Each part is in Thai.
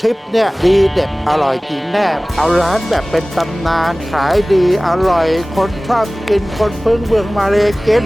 ทริปเนี่ยดีเด็ดอร่อยจริงแน่เอาร้านแบบเป็นตำนานขายดีอร่อย คนชอบกินคนพึ่งเมืองมาเลยกิน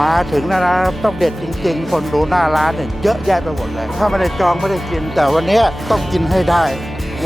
มาถึงนะนะต้องเด็ดจริง ๆ คนดูหน้าร้านเนี่ยเยอะแยะไปหมดเลย ถ้าไม่ได้จองไม่ได้กิน แต่วันนี้ต้องกินให้ได้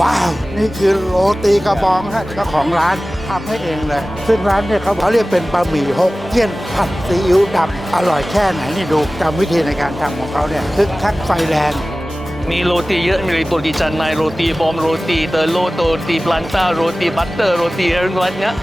ว้าว นี่คือโรตีกระบองฮะเจ้าของร้านทำให้เองเลย ซึ่งร้านเนี่ยเขาเขาเรียกเป็นบะหมี่ฮกเกี้ยนผัดซีอิ๊วดำอร่อยแค่ไหนนี่ดูจำวิธีในการทำของเขาเนี่ยคึกคักไฟแรง มีโรตีเยอะ มีโรตีจันในโรตีบอมโรตีเตอร์โลโรตีปลันต้าโรตีบัตเตอร์โรตีอะไรแบบเนี้ย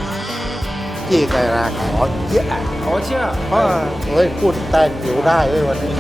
จีกอะไรนะขอเยอะขอเชื่อเฮ้ยพูดแต่จิ๋วได้เว้ยวันนี้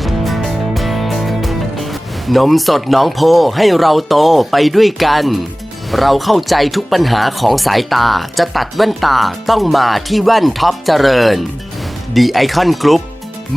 นมสดน้องโพให้เราโตไปด้วยกัน เราเข้าใจทุกปัญหาของสายตาจะตัดแว่นตาต้องมาที่แว่นท็อปเจริญ The Icon Group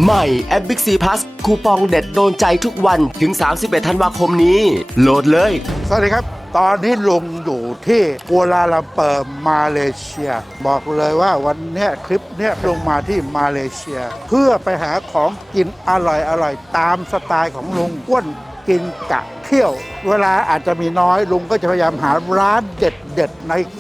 ใหม่แอป Big C Plus คูปองเด็ดโดนใจทุกวันถึง 31 ธันวาคมนี้ โหลดเลย สวัสดีครับ ตอนนี้ลุงอยู่ที่กัวลาลัมเปอร์มาเลเซีย บอกเลยว่าวันเนี้ยคลิปเนี้ยลงมาที่มาเลเซีย เพื่อไปหาของกินอร่อยอร่อยตามสไตล์ของลุงอ้วน กินกะเที่ยว เวลาอาจจะมีน้อยลุงก็จะพยายามหาร้านเด็ดเด็ดๆใน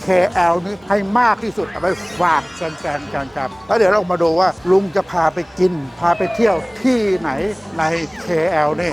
KL นี้ให้มากที่สุดเอาไปฝากแฟนๆกันครับ แล้วเดี๋ยวเรามาดูว่าลุงจะพาไปกิน พาไปเที่ยวที่ไหนใน KL นี่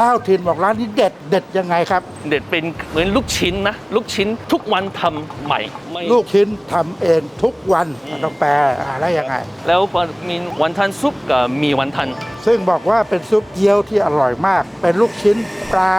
เจ้าถิ่นบอกร้านนี้เด็ดเด็ดยังไงครับ เด็ดเป็นเหมือนลูกชิ้นนะ ลูกชิ้นทุกวันทำใหม่ไม่ลูกชิ้นทำเองทุกวันต้องแปลอะไรยังไง แล้วมีวันทันซุปกับมีวันทัน ซึ่งบอกว่าเป็นซุปเกี๊ยวที่อร่อยมาก เป็นลูกชิ้นปลา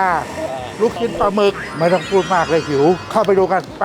ลูกชิ้นปลาหมึกไม่ต้องพูดมากเลยหิว เข้าไปดูกันไป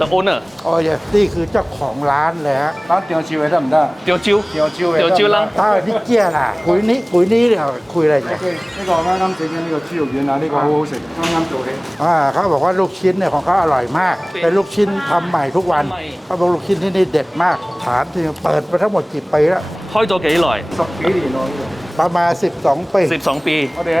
the owner oh yes นี่คือเจ้าของร้านเลยฮะร้านเตียวชิวไอ้ดำได้เตียวชิวเตียวชิวเตียวชิวลังต้าพี่เกี้ยล่ะคุยนี้คุยนี้เดี๋ยวคุยอะไรเนี่ยนี่ก็น้ำจิ้มนี่ก็ชิวเยอะนะนี่ก็โอ้โเสร็จน้ำโจ๊กอ่าเขาบอกว่าลูกชิ้นเนี่ยของเขาอร่อยมาก เป็นลูกชิ้นทำใหม่ทุกวันเขาบอกลูกชิ้นที่นี่เด็ดมาก ฐานที่เปิดมาทั้งหมดกี่ปีแล้ว 开咗几耐？十几年咯，呢 ประมาณ 12 ปี 12ปี 个我哋喺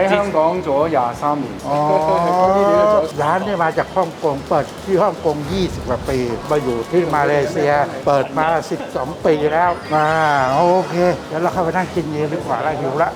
香港做咗廿三年。 อ๋อ ร้านเนี่ยมาจากฮ่องกงเปิดที่ฮ่องกง 20 กว่าปี มาอยู่ที่มาเลเซีย เปิดมา 12 ปีแล้วอ่าโอเค เดี๋ยวเราเข้าไปนั่งกินเย็นดีกว่าแล้วหิวละ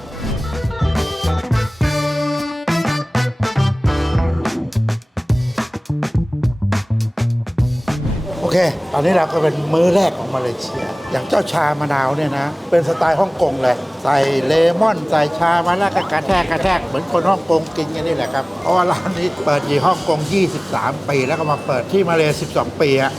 เค ตอนนี้เราก็เป็นมื้อแรกของมาเลเซีย อย่างเจ้าชามะนาวเนี่ยนะ เป็นสไตล์ฮ่องกงเลย ใส่เลมอน ใส่ชามาแล้วก็กระแทกกระแทกเหมือนคนฮ่องกงกินกันนี่แหละครับ เพราะว่าร้านนี้เปิดอยู่ฮ่องกง 23 ปี แล้วก็มาเปิดที่มาเลเซีย12 ปีอะ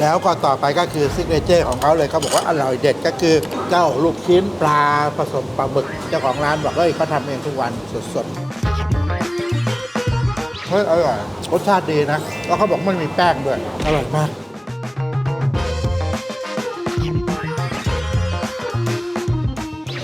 แล้วก็ต่อไปก็คือซิกเนเจอร์ของเขาเลยเขาบอกว่าอร่อยเด็ดก็คือเจ้าลูกชิ้นปลาผสมปลาหมึกเจ้าของร้านบอกเฮ้ยเขาทำเองทุกวันสดๆ เฮ้ยอร่อยรสชาติดีนะ แล้วเขาบอกไม่มีแป้งด้วย อร่อยมาก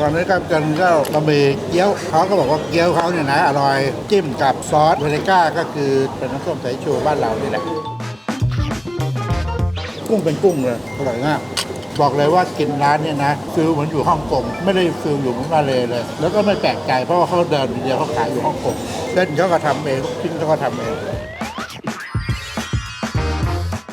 วันนี้ก็เป็นเจ้าบะหมี่เกี๊ยวเขาก็บอกว่าเกี๊ยวเขาเนี่ยนะอร่อยจิ้มกับซอสเวเนก้าก็คือเป็นน้ำส้มสายชูบ้านเรานี่แหละกุ้งเป็นกุ้งเลยอร่อยมาก บอกเลยว่ากินร้านเนี่ยนะฟิลเหมือนอยู่ฮ่องกงไม่ได้ฟิลอยู่เหมือนมาเลยเลย แล้วก็ไม่แปลกใจเพราะว่าเขาเดินเดียวเขาขายอยู่ฮ่องกงเส้นเขาก็ทำเองลูกชิ้นเขาก็ทำเอง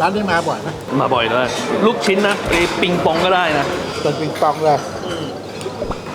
ร้านนี้มาบ่อยไหมมาบ่อยด้วยลูกชิ้นนะไปปิงปองก็ได้นะเป็นปิงปองเลย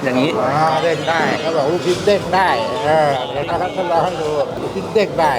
อย่างนี้อ่าเด้งได้เขาบอกลูกชิ้นเด้งได้เออเดี๋ยวนะครับทดลองให้ดูลูกชิ้นเด้งได้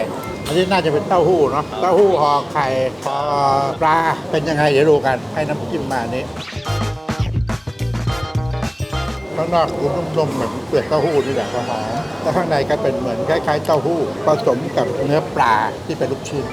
อันนี้น่าจะเป็นเต้าหู้เนาะเต้าหู้ห่อไข่ห่อปลาเป็นยังไงเดี๋ยวดูกัน ให้น้ำจิ้มมานี้ข้างนอกคือนุ่มๆเหมือนเปลือกเต้าหู้นี่แหละก็หอมแล้วข้างในก็เป็นเหมือนคล้ายๆเต้าหู้ผสมกับเนื้อปลาที่เป็นลูกชิ้น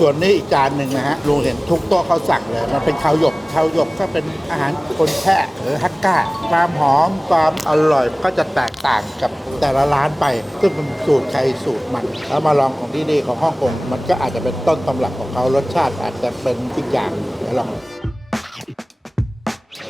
ส่วนนี้อีกจานหนึ่งนะฮะลุงเห็นทุกโต๊ะเขาสั่งเลย มันเป็นข้าวหยกข้าวหยกก็เป็นอาหารคนแค่หรือฮักก้าความหอมความอร่อยก็จะแตกต่างกับแต่ละร้านไป ซึ่งเป็นสูตรใครสูตรมัน แล้วมาลองของที่นี่ของฮ่องกงมันก็อาจจะเป็นต้นตำรับของเขารสชาติอาจจะเป็นอีกอย่างเดี๋ยวลอง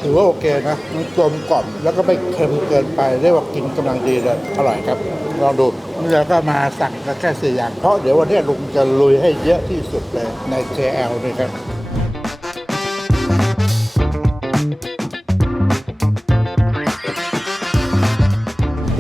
ถือว่าโอเคนะมันกลมกล่อมแล้วก็ไม่เค็มเกินไปเรียกว่ากินกำลังดีเลยอร่อยครับ ลองดูแล้วก็มาสั่งกันแค่สี่อย่าง เพราะเดี๋ยววันนี้ลุงจะลุยให้เยอะที่สุดเลยใน JL นี่ครับ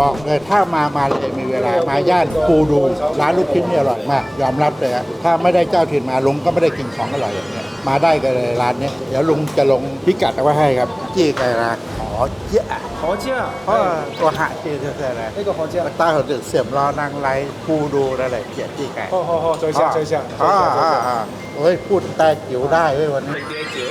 บอกเลยถ้ามามาเลยมีเวลามาย่านปูดู ร้านลูกชิ้นนี่อร่อยมาก ยอมรับเลยอะถ้าไม่ได้เจ้าถิ่นมาลุงก็ไม่ได้กินของอร่อยอย่างเงี้ยมาได้กันเลยร้านเนี้ยเดี๋ยวลุงจะลงพิกัดเอาไว้ให้ครับ จี้ไก่ละขอเจ๊ะ 好酱， เพราะว่าตัวหาจี้คืออะไร 那个好酱， ตาเขาดึกเสียมรอนางไรปูดูนั่นแหละเกียจี้ไก่ 好好好，走一下，走一下，走 อ่า 一下，走 อ่า 一下。 อ่าเฮ้ยพูดแต่จิ๋วได้เว้ยวันนี้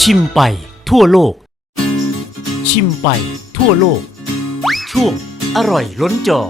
ชิมไปทั่วโลก ชิมไป ทั่วโลก ช่วงอร่อยล้นจอ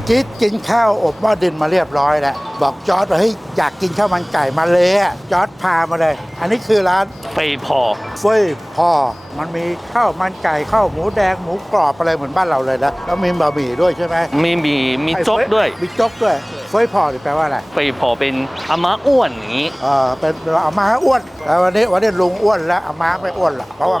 ตะกี้กินข้าวอบหม้อดินมาเรียบร้อยแล้วบอกจอร์ดว่าเฮ้ยอยากกินข้าวมันไก่มาเลยอะจอร์ดพามาเลย อันนี้คือร้านไปพอเฟ้ยพอมันมีข้าวมันไก่ข้าวหมูแดงหมูกรอบอะไรเหมือนบ้านเราเลยนะแล้วมีบะหมี่ด้วยใช่ไหมมีมีมีไอ้จ๊กเฟ้ด้วยมีจ๊กด้วย เฟ้ยพอนี่แปลว่าอะไรไปพอเป็นอามาอ้วนอย่างนี้ เออเป็นเราเอามาอ้วนแล้ววันนี้วันนี้ลุงอ้วนแล้วเอามาไม่อ้วนหรอกเพราะว่า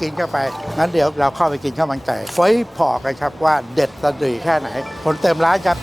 กินเข้าไปงั้นเดี๋ยวเราเข้าไปกินข้าวมันไก่เฟ้ยพอกันครับว่าเด็ดสะดุยแค่ไหนคนเต็มร้านครับ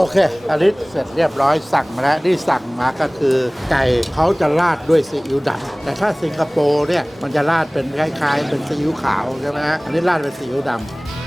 โอเคอันนี้เสร็จเรียบร้อยสั่งมาแล้วที่สั่งมาก็คือ ไก่เขาจะราดด้วยซีอิ๊วดำแต่ถ้าสิงคโปร์เนี่ยมันจะราดเป็นคล้าย ๆ เป็นซีอิ๊วขาวใช่ไหมฮะอันนี้ราดเป็นซีอิ๊วดำ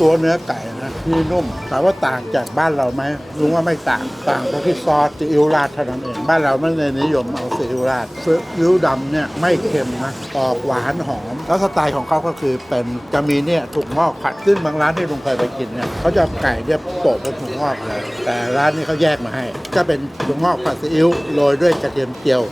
ตัวเนื้อไก่นะที่นุ่มถามว่าต่างจากบ้านเราไหมลุงว่าไม่ต่างต่างตรงที่ซอสซีอิ๊วราดเท่านั้นเองบ้านเราไม่ได้นิยมเอาซีอิ๊วราดซีอิ๊วดำเนี่ยไม่เค็มนะออกหวานหอม แล้วสไตล์ของเขาก็คือเป็นจะมีเนี่ยถุงงอกผัดซึ่งบางร้านที่ลุงเคยไปกินเนี่ยเขาจะไก่เนี่ยโปะเป็นถุงงอกเลยแต่ร้านนี้เขาแยกมาให้ ก็เป็นถุงงอกผัดซีอิ๊วโรยด้วยกระเทียมเจียว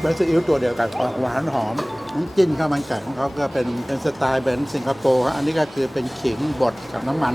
เป็นซีอิ๊วตัวเดียวกันออกหวานหอม น้ำจิ้มข้าวมันไก่ของเขาก็เป็นเป็นสไตล์แบบสิงคโปร์ครับอันนี้ก็คือเป็นขิงบดกับน้ำมัน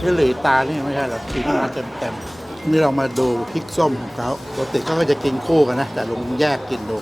ที่หลีตานี่ไม่ใช่หรอกขิงมาเต็มเต็มๆนี่เรามาดูพริกส้มของเขาปกติเขาก็จะกินคู่กันนะ แต่ลุงแยกกินดู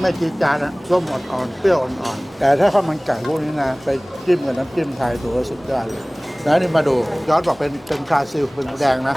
ไม่จีจานนะส้มอ่อนๆ เปรี้ยวอ่อนๆ แต่ถ้าข้าวมันไก่พวกนี้นะ ไปจิ้มกับน้ำจิ้มไทยถือว่าสุดยอดเลย แล้วนี่มาดูยอนบอกเป็นเป็นคาซิลเป็นแดงนะ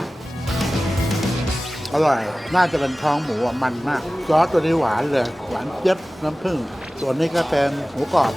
อร่อย น่าจะเป็นท้องหมูอะมันมาก ซอสตัวนี้หวานเลย หวานเจี๊ยบน้ำผึ้ง ส่วนนี้ก็เป็นหมูกรอบ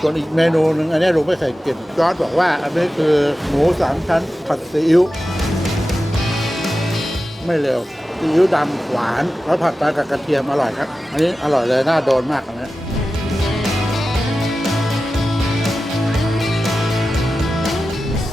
ส่วนอีกเมนูหนึ่งอันนี้ลุงไม่เคยกินจอร์ดบอกว่า อันนี้คือหมูสามชั้นผัดซีอิ๊ว ไม่เร็วซีอิ๊วดำหวาน แล้วผัดไปกับกระเทียมอร่อยครับ อันนี้อร่อยเลยน่าโดนมากอันนี้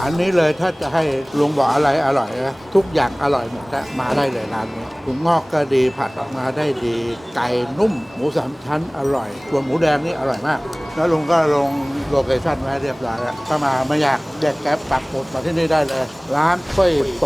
อันนี้เลยถ้าจะให้ลุงบอกอะไรอร่อยนะทุกอย่างอร่อยหมดนะมาได้เลยร้านนี้ถุงงอกก็ดีผัดออกมาได้ดี ไก่นุ่ม หมูสามชั้นอร่อยส่วนหมูแดงนี่อร่อยมาก แล้วลุงก็ลงโลเคชั่นไว้เรียบร้อยแล้วถ้ามาไม่อยากเรียกแก๊ปปักหมุดมาที่นี่ได้เลย ร้านเฟยโต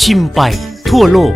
ชิมไปทั่วโลก